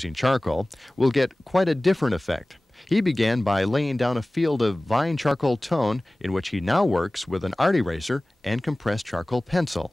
using charcoal will get quite a different effect. He began by laying down a field of vine charcoal tone in which he now works with an art eraser and compressed charcoal pencil.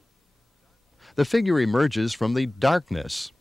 The figure emerges from the darkness.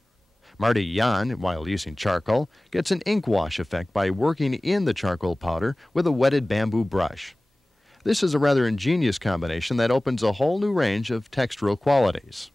Marty Jan, while using charcoal, gets an ink wash effect by working in the charcoal powder with a wetted bamboo brush. This is a rather ingenious combination that opens a whole new range of textural qualities.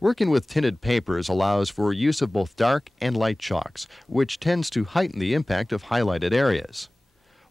Working with tinted papers allows for use of both dark and light chalks, which tends to heighten the impact of highlighted areas.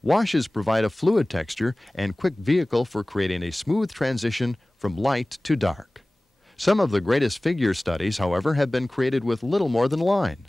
Washes provide a fluid texture and quick vehicle for creating a smooth transition from light to dark. Some of the greatest figure studies, however, have been created with little more than line.